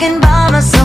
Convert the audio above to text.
can buy myself.